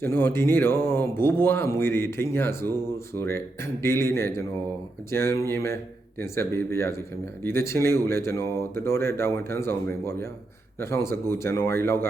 ကျွန်တော်ဒီနေ့တော့ဘိုးဘွားအမွေတွေထိညဆိုဆိုတဲ့တေးလေးနဲ့ကျွန်တော်အကြမ်းမြင်ပဲတင်ဆက်ပေးပါရစေခင်ဗျဒီသချင်းလေးကိုလည်းကျွန်တော်တော်တော်တဲ့တာဝန်ထမ်းဆောင်နေပေါ့ဗျာ2019ဇန်နဝါရီလောက်က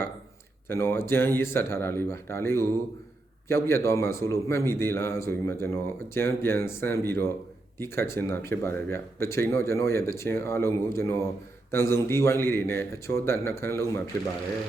ကျွန်တော်အကြမ်းရေးဆက်ထားတာလေးပါဒါလေးကိုပျောက်ပြက်သွားမှဆိုလို့မှတ်မိသေးလားဆိုပြီးမှကျွန်တော်အကြမ်းပြန်ဆန်းပြီးတော့ဒီခတ်ချင်းတာဖြစ်ပါတယ်ဗျတစ်ချိန်တော့ကျွန်တော်ရဲ့တချင်းအားလုံးကိုကျွန်တော်တန်စုံတီးဝိုင်းလေးတွေနဲ့အချောတက်နှက်ခမ်းလုံးမှာဖြစ်ပါတယ်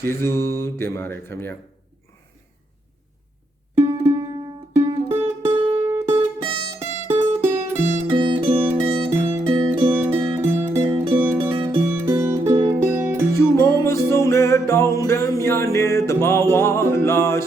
ကျေးဇူးတင်ပါတယ်ခင်ဗျ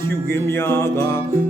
ရှုခင်းများက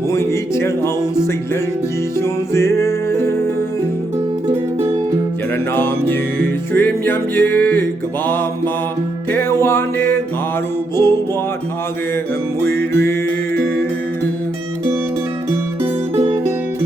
ဘဝင်အေးချမ်းအောင်စိတ်လန်းကြည်ရွှန်စေရတနာမြေရွှေမြံမြေကဘာမှာထဲဝါနဲ့ငါတို့ဘိုးဘွားထားခဲ့အမွေတွေ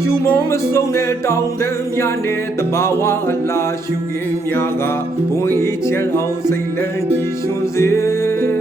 ရှုမောမဆုံးတဲ့တောင်တန်းများနဲ့တဘာဝအလားရှုရင်းများကဘုံအေးချမ်းအောင်စိတ်လန်းကြည်ရွှန်စေရ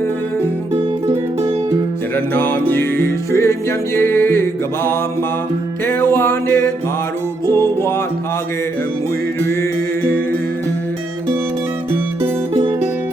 တ နာမြေရွှေမြံမြေကဘာမှာထဲဝါနဲ့ငါတို့ဘိုးဘွားထားခဲ့အမွေတွေ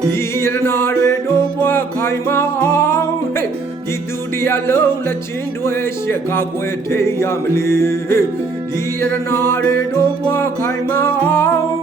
ဒီရတနာတွေတို့ဘွားခိုင်မအောင်ဟဲ့ဒီသူတရားလုံးလက်ချင်းတွေရှက်ကားကွယ်ထိတ်ရမလေဟဲ့ဒီရတနာတွေတို့ဘွားခိုင်မအောင်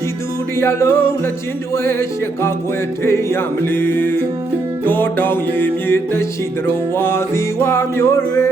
ဒီသူတရားလုံးလက်ချင်းတွေရှက်ကားကွယ်ထိတ်ရမလေ တောတောင်ရေမြေတက်ရှိတော်ဝါစီဝါမျိုးတွေ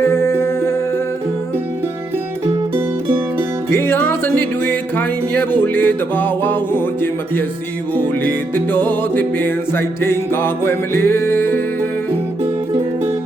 ခေအားစနစ်တွေခိုင်မြဲဖို့လေတဘာဝဝန်ကျင်မပြည့်စည်ဖို့လေတတော်တပင်စိုက်ထိန်ကာကွယ်မလေ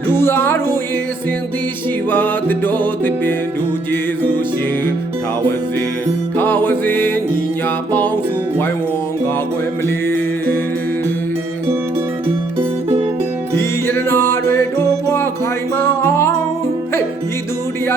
လူသားတို့ရေစင်သိရှိပါတတော်တပင်ဒူကျေးဇူးရှင်ထာဝစဉ်ထာဝစဉ်ညီညာပေါင်းစုဝိုင်းဝန်းကာကွယ်မလေ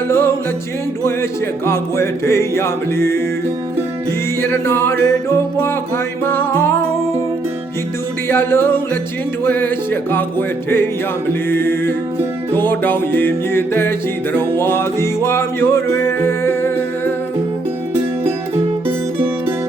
လုံးလက်ချင်းတွေရှက်ကာကွယ်ထိတ်ရမလေဒီရတနာတွေတို့ဘွားခိုင်မအောင်ဒီသူတရားလုံးလက်ချင်းတွေရှက်ကာကွယ်ထိတ်ရမလေတောတောင်ရေမြေတဲ့ရှိတော်ဝါစီဝါမျိုးတွေ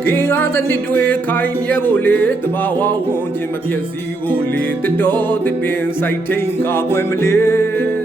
ခေငါသနစ်တွေခိုင်မြဲဖို့လေတဘာဝဝန်ခြင်းမပြည့်စည်ဖို့လေတတော်တပင်စိုက်ထိန်ကာကွယ်မလေ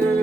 လူ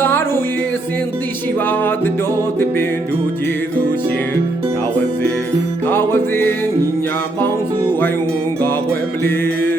သားတို့ရေအစဉ်သိရှိပါတတော်တပင်တို့ကျေးဇူးရှင်သာဝစေသာဝစေညီညာပေါင်းစုဝိုင်းဝန်ကာကွယ်မလေ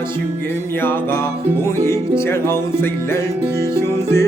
အလားရှုခင်းများကဘုံအေးချမ်းအောင်စိတ်လန်းကြည်ရွှန်စေ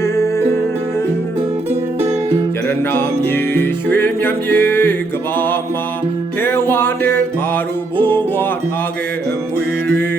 ရတနာမြေရွှေမြတ်မြေကဘာမှာထဲဝါနဲ့ငါတို့ဘိုးဘွားထားခဲ့အမွေတွေ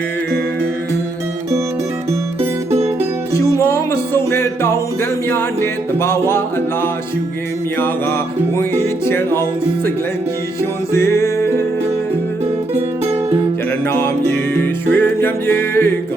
ရှုမောမဆုံးတဲ့တောင်တန်းများနဲ့တဘာဝအလားရှုခင်းများကဘုံအေးချမ်းအောင်စိတ်လန်းကြည်ရွှန်စေ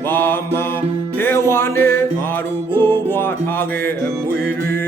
ကဘာမှာထေဝါနဲ့ငါတို့ဘိုးဘွားထားခဲ့အမွေတွေ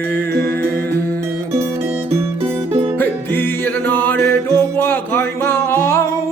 ဟဲ့ဒီရတနာတွေတို့ဘွားခိုင်မအောင်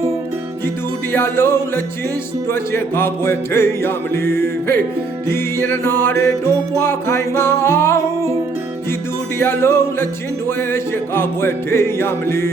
ဒီသူတရားလုံးလက်ချင်းတွက်ချက်ကာကွယ်ထိတ်ရမလေဟဲ့ဒီရတနာတွေတို့ဘွားခိုင်မအောင်ဒီသူတရားလုံးလက်ချင်းတွဲရှက်ကာကွယ်ထိတ်ရမလေ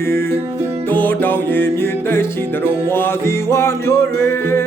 တောတောင်ရေမြေတက်ရှိတော်ဝါစီဝါမျိုးတွေ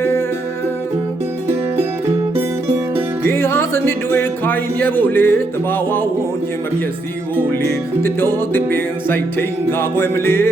ဖို့လေတဘာဝဝန်းကျင်မပြည့်စည်ဖို့လေတတော်တပင်စိုက်ထိန်ကာကွယ်မလေ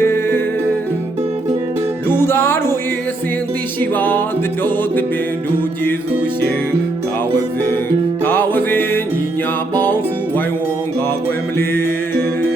လူသားတို့ရဲ့အစဉ်သိရှိပါတတော်တပင်တို့ကျေးဇူးရှင်သာဝစဉ်သာဝစဉ်ညီညာပေါင်းစုဝိုင်းဝန်းကာကွယ်မလေ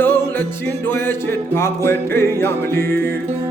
လုံးလက်ချင်းတွဲရှစ်အားကွယ်ထိန်ရမလေ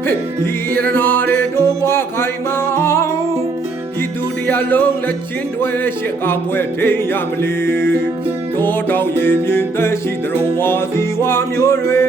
ဟဲ့ဒီယရနာတွေတို့ဘွားခိုင်မအောင်ဒီသူတရားလုံးလက်ချင်းတွဲရှစ်အားကွယ်ထိန်ရမလေတောတောင်ရင်မြင့်သက်ရှိတော်ဝါစီဝါမျိုးတွေ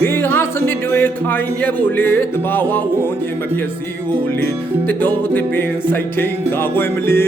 ဒီဟာစနစ်တွေခိုင်မြဲဖို့လေတဘာဝဝန်းကျင်မပြည့်စည်ဖို့လေတတော်တပင်စိုက်ထိန်ကာကွယ်မလေ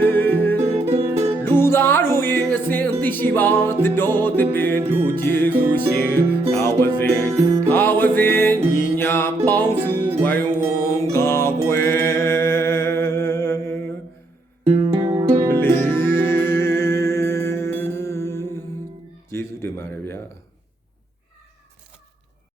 လူ ရှိပါတတော်တပင်တို့ကျေးဇူးရှင်သာဝစဉ်သာဝစဉ်ညီညာပေါင်းစုဝိုင်း